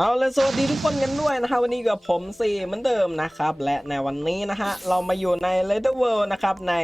เอาลยสวัสดีทุกคนกันด้วยนะฮะวันนี้กับผมสีเหมือนเดิมนะครับ และในวันนี้นะฮะเรามาอยู่ใน l e t h e r World นะครับใน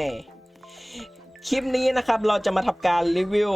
คลิปนี้นะครับเราจะมาทำการรีวิว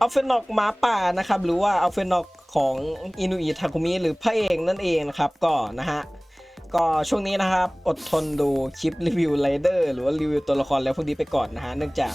อัลเฟนอกหมาป่านะครับหรือว่าอัลเฟนอกของอินุอิทาคุมิหรือพระเอกนั่นเองนะครับก็นะฮะก็ช่วงนี้นะครับอดทนดูคลิปรีวิวไรเดอร์หรือว่ารีวิวตัวละครแล้วพวกนี้ไปก่อนนะฮะเนื่องจาก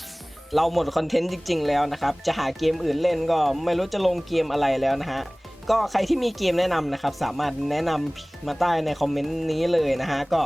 เราหมดคอนเทนต์จริง ๆ แล้วนะครับจะหาเกมอื่นเล่นก็ไม่รู้จะลงเกมอะไรแล้วนะฮะ ก็ใครที่มีเกมแนะนำนะครับ สามารถแนะนำมาใต้ในคอมเมนต์นี้เลยนะฮะ ก็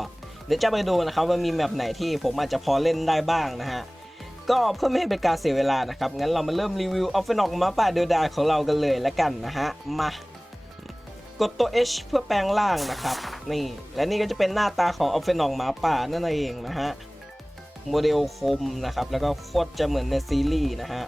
เดี๋ยวจะไปดูนะครับว่ามีแมปไหนที่ผมอาจจะพอเล่นได้บ้างนะฮะ ก็เพื่อไม่ให้เป็นการเสียเวลานะครับ งั้นเรามาเริ่มรีวิวออฟเฟนอกมาป่าเดียวดาของเรากันเลยแล้วกันนะฮะ มากดตัว H เพื่อแปลงร่างนะครับ นี่ และนี่ก็จะเป็นหน้าตาของออฟเฟนอกหมาป่านั่นเองนะฮะ โมเดลคมนะครับ แล้วก็โคตรจะเหมือนในซีรีส์นะฮะ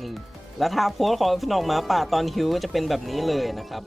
นี่ แล้วท่าโพสของพี่น้องหมาป่าตอนฮิวจะเป็นแบบนี้เลยนะครับ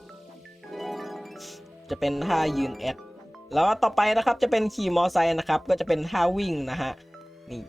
จะเป็นท่ายืนแอดแล้วต่อไปนะครับจะเป็นขี่มอไซค์นะครับ ก็จะเป็นท่าวิ่งนะฮะนี่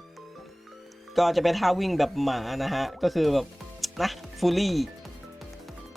ก็จะเป็นท่าวิ่งแบบหมานะฮะก็คือแบบนะฟูลี่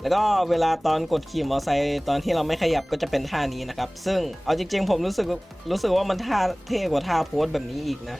แล้วก็เวลาตอนกดขี่มอไซค์ตอนที่เราไม่ขยับก็จะเป็นท่านี้นะครับ ซึ่งเอาจริงๆผมรู้สึกรู้สึกว่ามันท่าเท่กว่าท่าโพสแบบนี้อีกนะ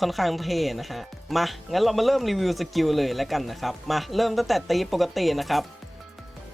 ค่อนข้างเท่นะฮะ มา งั้นเรามาเริ่มรีวิวสกิลเลยแล้วกันนะครับ มาเริ่มตั้งแต่ตีปกตินะครับ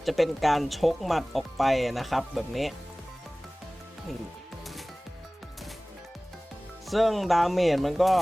จะเป็นการชกหมัดออกไปนะครับ แบบนี้ ซึ่งดาเมจมันก็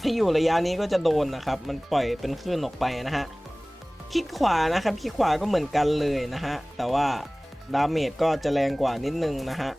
ถ้าอยู่ระยะนี้ก็จะโดนนะครับ มันปล่อยเป็นคลื่นออกไปนะฮะ คลิกขวานะครับ คลิกขวาก็เหมือนกันเลยนะฮะ แต่ว่าดาเมจก็จะแรงกว่านิดนึงนะฮะ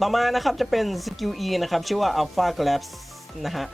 ต่อมานะครับจะเป็นสกิล E นะครับ ชื่อว่า Alpha Collapse นะฮะ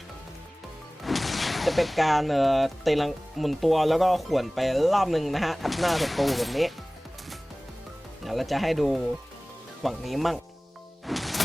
จะเป็นการเอ่อเตะลังหมุนตัวแล้วก็ขวนไปรอบหนึ่งนะฮะ อัดหน้าศัตรูแบบนี้เดี๋ยวเราจะให้ดูฝั่งนี้มั่ง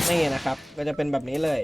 นี่นะครับ ก็จะเป็นแบบนี้เลย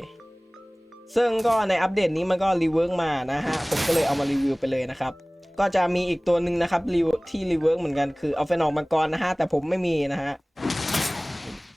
ซึ่งก็ในอัปเดตนี้มันก็รีเวิร์กมานะฮะ ผมก็เลยเอามารีวิวไปเลยนะครับ ก็จะมีอีกตัวหนึ่งนะครับรีวิวที่รีเวิร์กเหมือนกันคือเอาเฟนออกมาก่อนนะฮะ แต่ผมไม่มีนะฮะ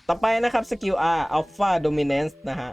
ต่อไปนะครับสกิล R Alpha Dominance นะฮะ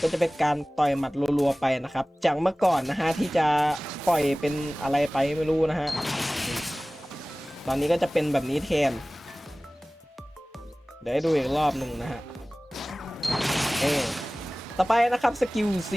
ก็จะเป็นการต่อยหมัดรัวๆไปนะครับ จากเมื่อก่อนนะฮะที่จะปล่อยเป็นอะไรไปไม่รู้นะฮะตอนนี้ก็จะเป็นแบบนี้แทน เดี๋ยวให้ดูอีกรอบหนึ่งนะฮะเอต่อไปนะครับสกิล C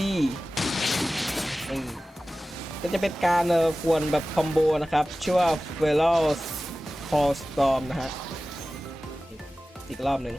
ก็จะเป็นการควนแบบคอมโบนะครับชื่อว่า v e l o Call Storm นะฮะ อีกรอบหนึ่ง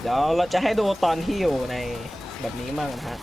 เดี๋ยวเราจะให้ดูตอนที่อยู่ในแบบนี้มั่งนะฮะ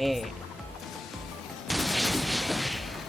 นี่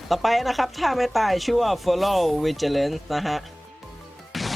ต่อไปนะครับ ถ้าไม่ตายชื่อว่า follow vigilance นะฮะ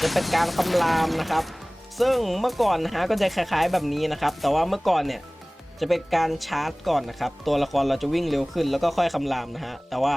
จะเป็นการคำรามนะครับ ซึ่งเมื่อก่อนนะฮะก็จะคล้ายๆแบบนี้นะครับ แต่ว่าเมื่อก่อนเนี่ยจะเป็นการชาร์จก่อนนะครับ ตัวละครเราจะวิ่งเร็วขึ้นแล้วก็ค่อยคำรามนะฮะ แต่ว่า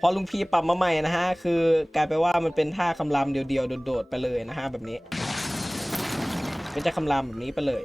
พอลุงพีปรับมาใหม่นะฮะ คือกลายไปนว่ามันเป็นท่าคำรามเดียวๆ โดดๆ ไปเลยนะฮะ แบบนี้ก็นจะคำรามแบบนี้ไปเลย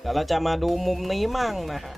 เดี๋ยวเราจะมาดูมุมนี้มั่งนะฮะ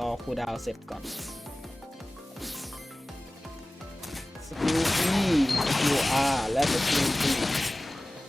รอคูดาวเสร็จก่อนสกิล E สกิล R และสกิล T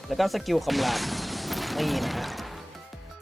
แล้วก็สกิลคำรามนี่นะฮะ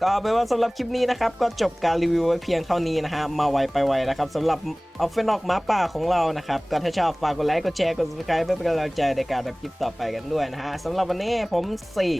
ก็เอาเป็นว่าสำหรับคลิปนี้นะครับ ก็จบการรีวิวไว้เพียงเท่านี้นะฮะ มาไวไปไวนะครับสำหรับออฟเฟนอกมาป่าของเรานะครับ ก็ถ้าชอบฝากกดไลค์ กดแชร์ กด subscribe เพื่อเป็นกำลังใจในการทำคลิปต่อไปกันด้วยนะฮะสำหรับวันนี้ผมสี่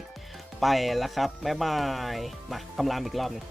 ไปแล้วครับ บ๊ายบาย มาคำรามอีกรอบหนึง